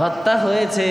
হত্যা হয়েছে।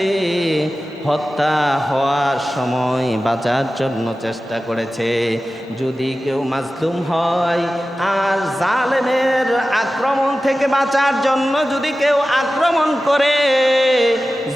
হত্যা হওয়ার সময় বাঁচার জন্য চেষ্টা করেছে। যদি কেউ মাজলুম হয় আর জালেমের আক্রমণ থেকে বাঁচার জন্য যদি কেউ আক্রমণ করে,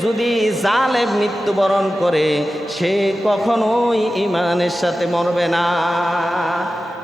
যদি জালেম মৃত্যুবরণ করে, সে কখনোই ইমানের সাথে মরবে না।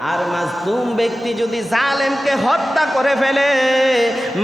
আর মাজলুম ব্যক্তি যদি জালেমকে হত্যা করে ফেলে,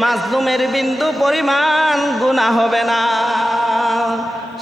মাজলুমের বিন্দু পরিমাণ গুণা হবে না।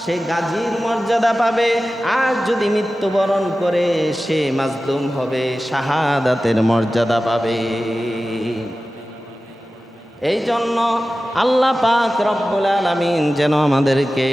সে গাজীর মর্যাদা পাবে, আর যদি মৃত্যুবরণ করে, সে মাজলুম হবে, শাহাদাতের মর্যাদা পাবে। এই জন্য আল্লাহ পাক রব্বুল আলামিন যেন আমাদেরকে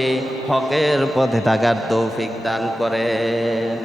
হকের পথে থাকার তৌফিক দান করেন।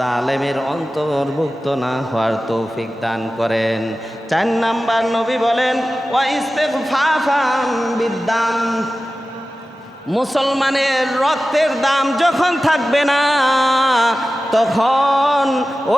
জালেমের অন্তর্ভুক্ত না হওয়ার তৌফিক দান করেন। চার নাম্বার নবী বলেন বিদ্যাম মুসলমানের রক্তের দাম যখন থাকবে না, তখন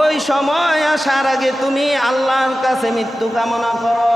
ওই সময় আসার আগে তুমি আল্লাহর কাছে মৃত্যু কামনা করো।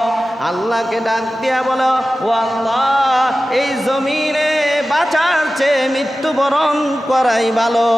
আল্লাহকে ডাক দিয়া বলো, ও আল্লাহ, এই জমিনে বাঁচার চেয়ে মৃত্যুবরণ করাই ভালো।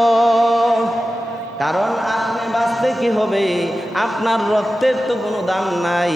কারণ আপনি বাঁচতে কি হবে? আপনার রক্তের তো কোনো দাম নাই,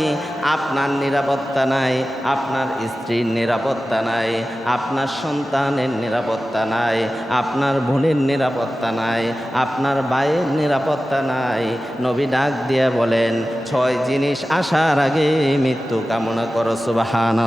আপনার নিরাপত্তা নাই, আপনার স্ত্রীর নিরাপত্তা নাই, আপনার সন্তানের নিরাপত্তা নাই, আপনার বোনের নিরাপত্তা নাই, আপনার ভাইয়ের নিরাপত্তা নাই। নবী ডাক দিয়ে বলেন, ছয় জিনিস আসার আগে মৃত্যু কামনা করো সুবাহান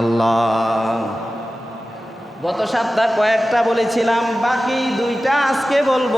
গত সপ্তাহ কয়েকটা বলেছিলাম, বাকি দুইটা আজকে বলব।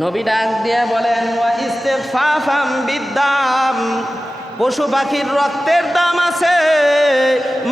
নবী ডাক দিয়ে বলেন বিদ্যাম পশু পাখির রক্তের দাম আছে,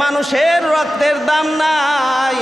মানুষের রক্তের দাম নাই।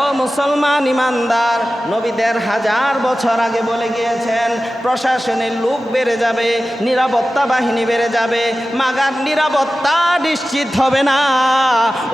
ও মুসলমান ইমানদার, নবীদের হাজার বছর আগে বলে গিয়েছেন, প্রশাসনের লোক বেড়ে যাবে, নিরাপত্তা বাহিনী বেড়ে যাবে, মাগার নিরাপত্তা নিশ্চিত হবে না।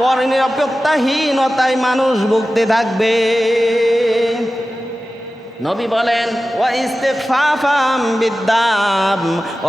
ওর নিরাপত্তাহীনতায় মানুষ ভুগতে থাকবে। নবী বলেন ও ইস্তেফাফাম বিদ্যাম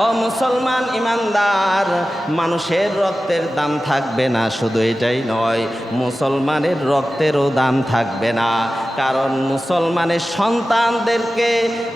ও মুসলমান ইমানদার, মানুষের রক্তের দাম থাকবে না, শুধু এটাই নয়, মুসলমানের রক্তেরও দাম থাকবে না। কারণ মুসলমানের সন্তানদেরকে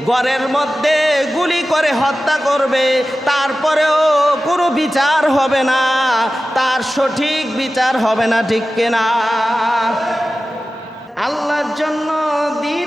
ঘরের মধ্যে গুলি করে হত্যা করবে, তারপরেও কোনো বিচার হবে না। তার সঠিক বিচার হবে না, ঠিক কেনা? আল্লাহর জন্য দিনের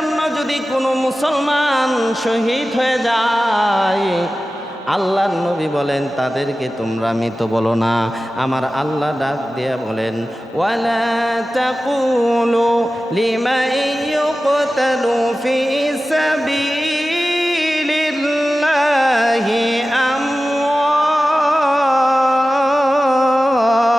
জন্য যদি কোনো মুসলমান শহীদ হয়ে যায়, আল্লাহর নবী বলেন, তাদেরকে তোমরা মৃত বলো না। আমার আল্লাহ ডাক দিয়া বলেন, ওয়ালা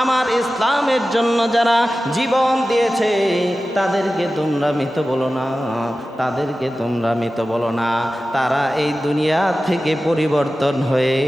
আমার ইসলামের জন্য যারা জীবন দিয়েছে, তাদেরকে তোমরা মৃত বলো না, তাদেরকে তোমরা মৃত বলো না। তারা এই দুনিয়া থেকে পরিবর্তন হয়ে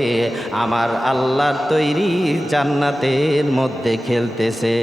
আমার আল্লাহর তৈরি জান্নাতের মধ্যে খেলতেছে।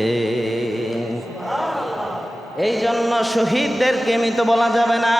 এই জন্য শহীদদেরকে মৃত বলা যাবে না।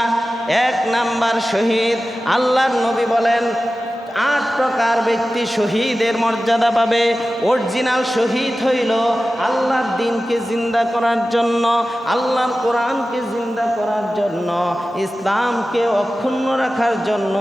এক নাম্বার শহীদ আল্লাহর নবী বলেন আট প্রকার ব্যক্তি শহীদের মর্যাদা পাবে। অরিজিনাল শহীদ হইল আল্লাহর দিনকে জিন্দা করার জন্য, আল্লাহর কোরআনকে জিন্দা করার জন্য, ইসলামকে অক্ষুণ্ণ রাখার জন্য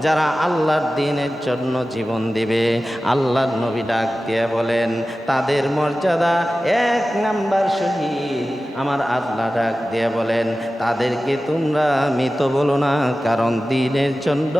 যারা আল্লাহর দিনের জন্য জীবন দিবে। আল্লাহর নবী ডাক দিয়ে বলেন, তাদের মর্যাদা এক নাম্বার শহীদ। আমার আল্লাহ ডাক দিয়ে বলেন, তাদেরকে তোমরা মৃত বলো না, কারণ দিনের জন্য,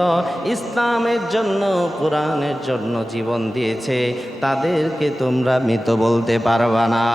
ইসলামের জন্য, কোরআনের জন্য জীবন দিয়েছে, তাদেরকে তোমরা মৃত বলতে পারবা না।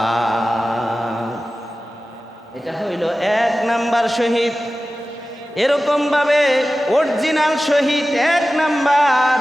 এটা হইল এক নাম্বার শহীদ। এরকমভাবে অরিজিনাল শহীদ এক নাম্বার,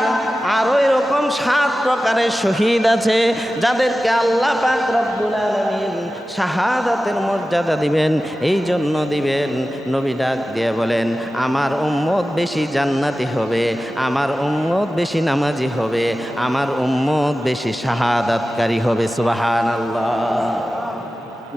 আরও এরকম সাত প্রকারের শহীদ আছে, যাদেরকে আল্লাহ পাক রব্বুল আলামিন শাহাদাতের মর্যাদা দিবেন, এই জন্য দিবেন। নবী ডাক দিয়ে বলেন, আমার উম্মত বেশি জান্নাতি হবে, আমার উম্মত বেশি নামাজি হবে, আমার উম্মত বেশি শাহাদাতকারী হবে। সুবাহান আল্লাহ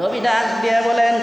নবী ডাক দিয়ে বলেন,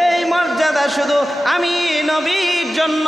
এই মর্যাদা শুধু আমি নবীর জন্য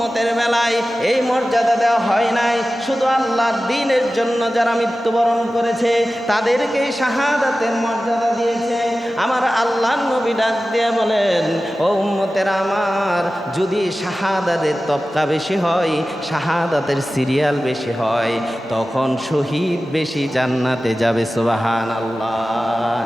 উম্মতের বেলায় এই মর্যাদা দেওয়া হয় নাই। শুধু আল্লাহর দিনের জন্য যারা মৃত্যুবরণ করেছে, তাদেরকেই শাহাদাতের মর্যাদা দিয়েছে। আমার আল্লাহ নবী ডাক দিয়ে বলেন, ও উম্মতের আমার, যদি শাহাদাতের তবকা বেশি হয়, শাহাদাতের সিরিয়াল বেশি হয়, তখন শহীদ বেশি জান্নাতে যাবে সুবাহান আল্লাহ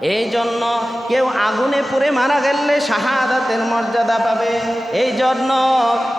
এই জন্য কেউ আগুনে পুড়ে মারা গেলে শাহাদাতের মর্যাদা পাবে। এই জন্য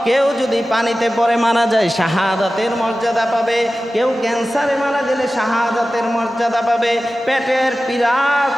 কেউ যদি পানিতে পরে মারা যায়, শাহাদাতের মর্যাদা পাবে। কেউ ক্যান্সারে মারা গেলে শাহাদাতের মর্যাদা পাবে। পেটের পিরাত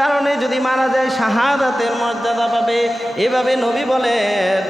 কারণে যদি মারা যায়, শাহাদাতের মর্যাদা পাবে। এভাবে নবী বলেন,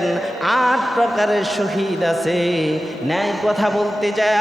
আট প্রকারের শহীদ আছে। ন্যায় কথা বলতে যায়,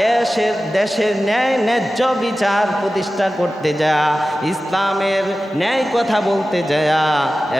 দেশের দেশের ন্যায় ন্যায্য বিচার প্রতিষ্ঠা করতে যায়, ইসলামের ন্যায় কথা বলতে যায়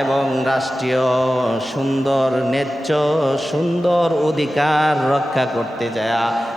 এবং রাষ্ট্রীয় সুন্দর, ন্যায্য, সুন্দর অধিকার রক্ষা করতে যায়,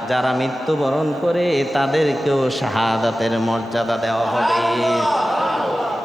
যারা মৃত্যুবরণ করে তাদেরকেও শাহাদাতের মর্যাদা দেওয়া হবে।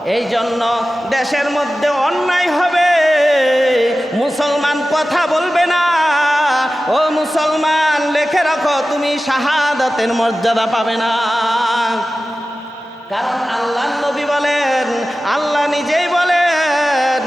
এই জন্য দেশের মধ্যে অন্যায় হবে। মুসলমান কথা বলবে না। ও মুসলমান, লেখে রাখো, তুমি শাহাদাতের মর্যাদা পাবে না। কারণ আল্লাহ নবী বলেন, আল্লাহ নিজেই বলেন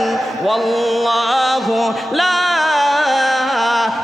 লা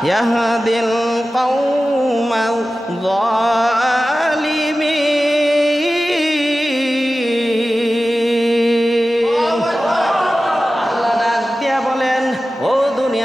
ইয়াহদিল কওমা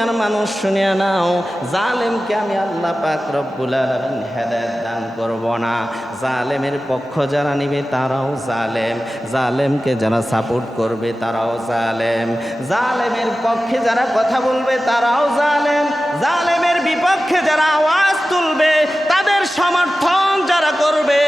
দুনিয়ার মানুষ শুনিয়া নাও জালেমকে আমি আল্লাহ পাক রব্বুল আলামিন হেদায়েত দান করব না। জালেমের পক্ষ যারা নিবে তারাও জালেম জালেমকে যারা সাপোর্ট করবে তারাও জালেম। জালেমের পক্ষে যারা কথা বলবে তারাও জালেম, জালেমের বিপক্ষে যারা আওয়াজ তুলবে তাদের সমর্থন যারা করবে,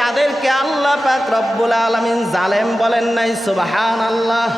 তাদেরকে আল্লাহ পাক রব্বুল আলামিন জালেম বলেন নাই সুবহান আল্লাহ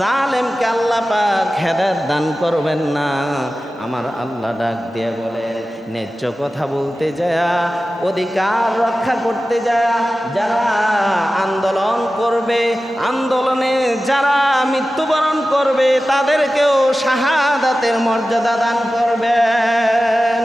জালেমকে আল্লাহ পাক হেদায়ত দান করবেন না। আমার আল্লাহ ডাক দিয়ে বলে, ন্যায্য কথা বলতে যায়, অধিকার রক্ষা করতে যায়, যারা আন্দোলন করবে, আন্দোলনে যারা মৃত্যুবরণ করবে, তাদেরকেও শাহাদাতের মর্যাদা দান করবেন।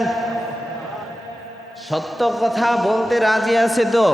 সত্য কথা বলতে রাজি আছে তো?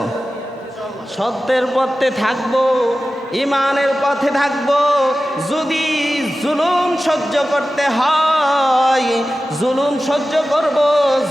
সত্যের পথে থাকব। ইমানের পথে থাকব। যদি জুলুম সহ্য করতে হয়, জুলুম সহ্য করব,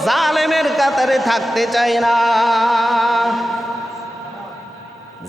জালেমের কাতারে থাকতে চাই না।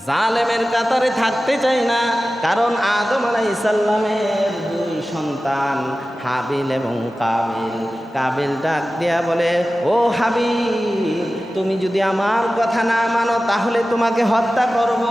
জালেমের কাতারে থাকতে চাই না, কারণ আদম আলাইসাল্লামের দুই সন্তান, হাবিল এবং কাবিল। কাবিল ডাক দিয়া বলে, ও হাবিল তুমি যদি আমার কথা না মানো, তাহলে তোমাকে হত্যা করব।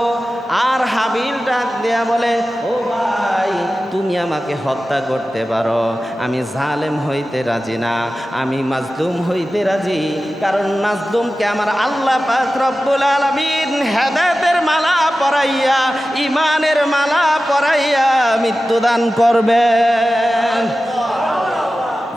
আর হাবিল ডাক দেয়া বলে, ও ভাই, তুমি আমাকে হত্যা করতে পারো। আমি জালেম হইতে রাজি না, আমি মাজলুম হইতে রাজি। কারণ মাজলুমকে আমার আল্লাহ পাক রব্বুল আলামিন হেদায়েতের মালা পরাইয়া ইমানের মালা পরাইয়া মৃত্যুদান করবেন।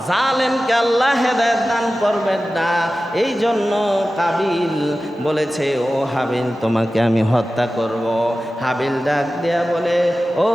জালেমকে আল্লাহ হেদায়ত দান করবেন না। এই জন্য কাবিল বলেছে, ও হাবিল, তোমাকে আমি হত্যা করব। হাবিল ডাক দেয়া বলে, ও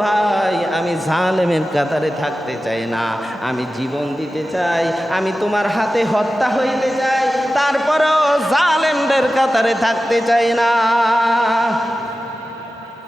ভাই, আমি জালেমের কাতারে থাকতে চাই না। আমি জীবন দিতে চাই, আমি তোমার হাতে হত্যা হইতে চাই, তারপরেও জালেমদের কাতারে থাকতে চাই না।